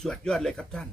สวดยอดเลยครับท่าน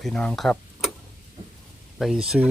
พี่น้องครับ ไปซื้อ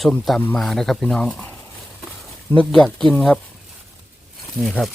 ส้มตำมานะครับ พี่น้อง นึกอยากกินครับ นี่ครับ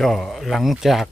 ก็หลังจาก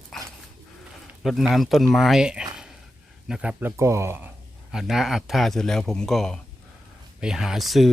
รดน้ำต้นไม้นะครับ แล้วก็อาบน้ำอาบท่าเสร็จแล้วผมก็ไปหาซื้อ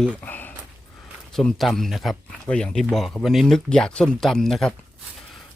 ส้มตำนะครับ ก็อย่างที่บอกครับวันนี้นึกอยากส้มตำนะครับ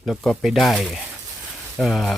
แล้วก็ไปได้อ่อ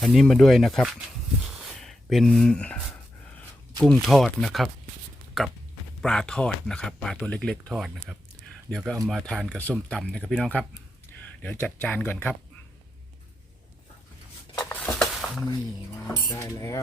อันนี้มาด้วยนะครับ เป็นกุ้งทอดนะครับ กับปลาทอดนะครับ ปลาตัวเล็ก ๆ ทอดนะครับ เดี๋ยวก็เอามาทานกับส้มตำนะครับพี่น้องครับ เดี๋ยวจัดจานก่อนครับนี่มาได้แล้ว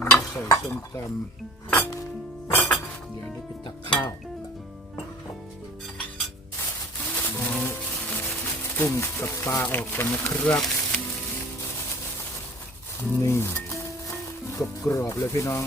นี่ใส่ส้มตำ กุ้งกับปลาออกก่อนนะครับ นี่กรอบกรอบๆเลยพี่น้อง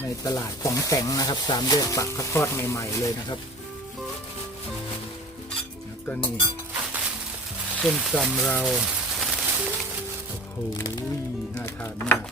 ในตลาดของแต่งนะครับ สามแยกปักเขาทอดใหม่ ๆ เลยนะครับ แล้วก็นี่ส้มตำเรา โอ้โหน่าทานมาก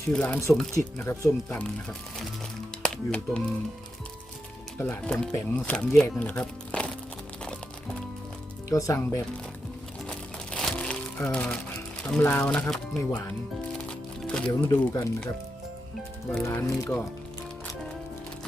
ชื่อร้านสมจิตนะครับ ส้มตำนะครับ อยู่ตรงตลาดจำแปงสามแยกนั่นแหละครับ ก็สั่งแบบตำลาวนะครับ ไม่หวาน ก็เดี๋ยวมาดูกันนะครับ ว่าร้านนี้ก็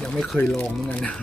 ยังไม่เคยลองเหมือนกันนะ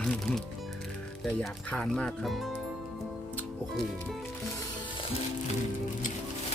แต่อยากทานมากครับ โอ้โหอืม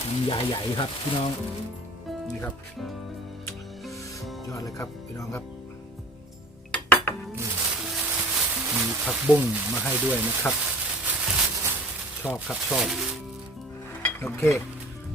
น้ำยาใหญ่ครับพี่น้อง นี่ครับ ยอดเลยครับพี่น้องครับมีผักบุ้งมาให้ด้วยนะครับ ชอบครับชอบ โอเค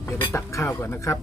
เดี๋ยวไปตักข้าวก่อนนะครับ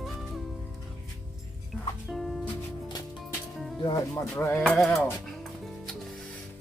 ได้มาแล้ว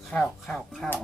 ข้าวข้าวข้าว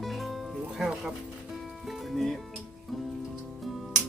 หิวข้าวครับวันนี้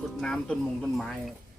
รดน้ำต้นมงต้นไม้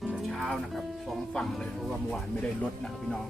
แต่เช้านะครับสองฝั่งเลยเพราะว่าเมื่อวานไม่ได้รดนะครับพี่น้อง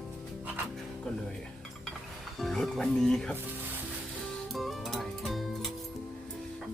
ก็เลยรดวันนี้ครับว้าย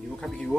หิวครับหิว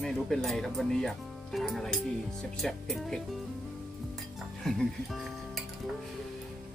ไม่รู้เป็นไรครับวันนี้อยากทานอะไรที่แซ่บๆเผ็ดๆ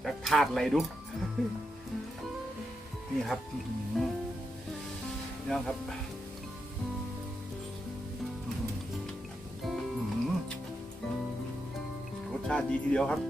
จะทาดอะไรดู นี่ครับนี่ครับรสชาติดีทีเดียวครับ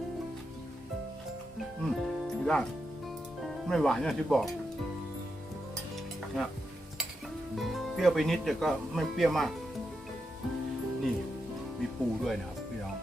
อืมได้ไม่หวานอย่างที่บอกนี่ยเปรี้ยวไปนิดแต่ก็ไม่เปรี้ยวมาก ปูด้วยนะครับพี่น้อง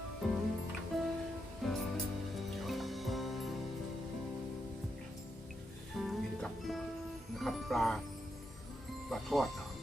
มีกับนะครับปลาปลาทอดนะครับ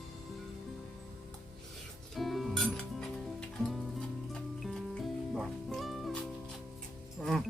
อืม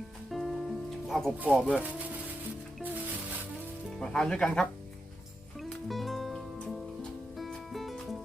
ปลากรอบๆเลยมาทานด้วยกันครับ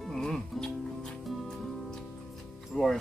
อืมอร่อย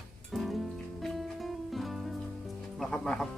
มาครับมาครับ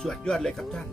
สวดยอดเลยครับท่าน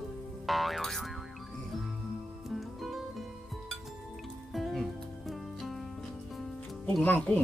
กุ้งมั่งกุ้ง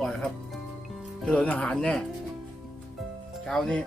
ร่อยครับเจริญอาหารแน่ เช้านี้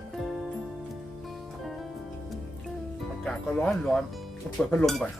อากาศก็ร้อนร้อนต้องเปิดพัดลมก่อน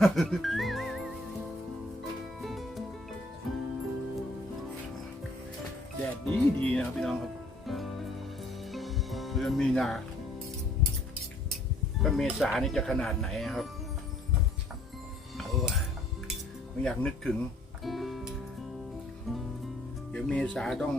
แดดดีดีนะครับพี่น้องครับเดือนมีนาก็เมษานี่จะขนาดไหนครับโอ้ยไม่อยากนึกถึง เดี๋ยวเมษาต้อง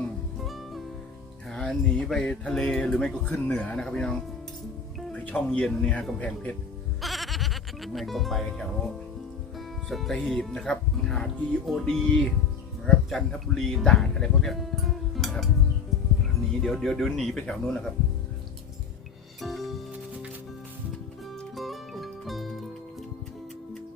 หาหนีไปทะเลหรือไม่ก็ขึ้นเหนือนะครับพี่น้องไปช่องเย็นเนี่ยฮะกำแพงเพชรหรือไม่ก็ไปแถวสตหีบนะครับ หาด EOD นะครับจันทบุรีตราดอะไรพวกเนี้ยนะครับหนีเดี๋ยวเดี๋ยวเดี๋ยวหนีไปแถวนู้นนะครับ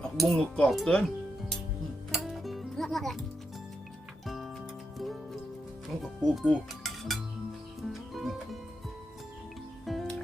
ออกบุ้งกรอบเกิน ปูปู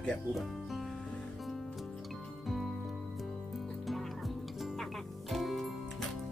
แกะปูก่อน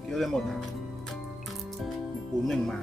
เยอะเลยหมดนะปูหนึ่งมา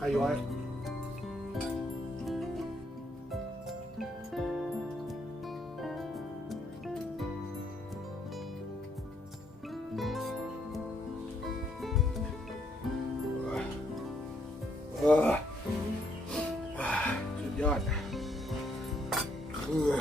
เนื้อไหลไข่ย้อยสุดยอดเออ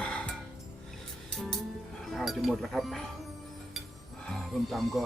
ข้าวจะหมดแล้วครับส้มตำก็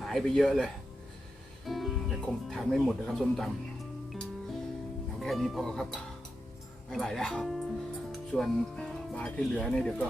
หายไปเยอะเลย แต่คงทานไม่หมดนะครับส้มตำ แค่นี้พอครับไม่ไหวแล้ว ส่วนบาทที่เหลือเนี่ยเดี๋ยวก็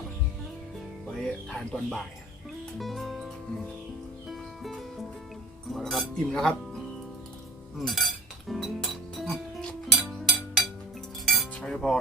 ไว้ทานตอนบ่ายอืมพอแล้วครับ อิ่มแล้วครับอืมอืมใช่พอ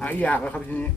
หายอยากแล้วครับทีนี้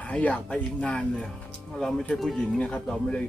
หายอยากไปอีกนานเลยเพราะเราไม่ใช่ผู้หญิงเนะครับ เราไม่ได้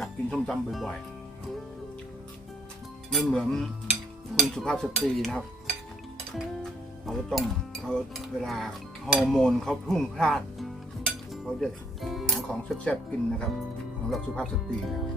อยากกินส้มตำบ่อยๆไม่เหมือนคุณสุภาพสตรีนะครับเขาก็ต้องเขาเวลาฮอร์โมนเขาพุ่งพลาดเขาจะหาของแซ่บๆกินนะครับสำหรับสุภาพสตรีนะครับ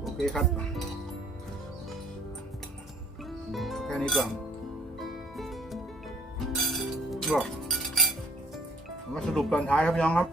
โอเคครับแค่นี้ก่อนก็ มาสรุปตอนท้ายครับพี่น้องครับ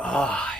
อาย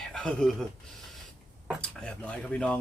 เรียบร้อยครับพี่น้อง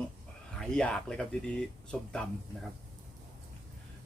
หายอยากเลยครับดีๆส้มตำนะครับ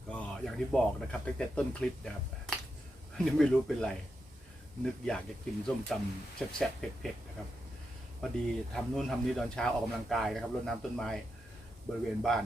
ก็อย่างที่บอกนะครับตั้งแต่ต้นคลิปนะครับยังไม่รู้เป็นไร นึกอยากจะกินส้มตำแซ่บๆเผ็ดๆนะครับ พอดีทำนู่นทำนี่ตอนเช้าออกกำลังกายนะครับรดน้ำต้นไม้บริเวณบ้าน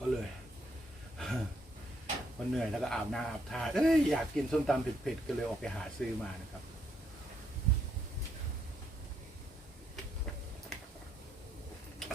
ก็เลยพอเหนื่อยแล้วก็อาบน้ำอาบท่าเอ้ยอยากกินส้มตำเผ็ดๆก็เลยออกไปหาซื้อมานะครับ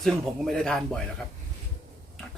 ซึ่งผมก็ไม่ได้ทานบ่อยแล้วครับ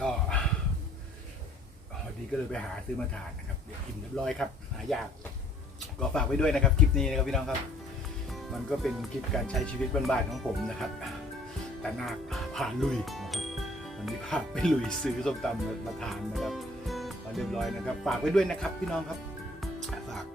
ก็วันนี้ก็เลยไปหาซื้อมาทานนะครับ เดี๋ยวกินเรียบร้อยครับ หายาก ก็ฝากไว้ด้วยนะครับ คลิปนี้นะครับพี่น้องครับ มันก็เป็นคลิปการใช้ชีวิตบ้านๆของผมนะครับ แต่นาคผ่านลุยนะครับวันนี้พาไปลุยซื้อส้มตำมาทานนะครับเอาเรียบร้อยนะครับ ฝากไว้ด้วยนะครับพี่น้องครับ ฝาก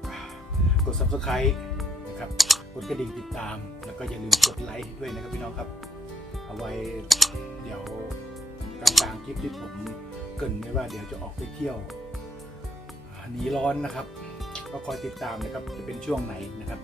กด subscribe นะครับ กดกระดิ่งติดตาม แล้วก็อย่าลืมกดไลค์ด้วยนะครับพี่น้องครับ เอาไว้เดี๋ยวกลางๆคลิปที่ผมเกินไว้ว่าเดี๋ยวจะออกไปเที่ยวหนีร้อนนะครับ ก็คอยติดตามนะครับจะเป็นช่วงไหนนะครับ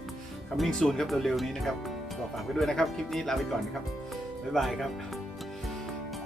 คัมมิ่งซูนครับเร็วๆนี้นะครับก็ฝากไปด้วยนะครับ คลิปนี้ลาไปก่อนนะครับ บ๊ายบายครับ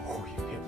โอ้ยเผ็ด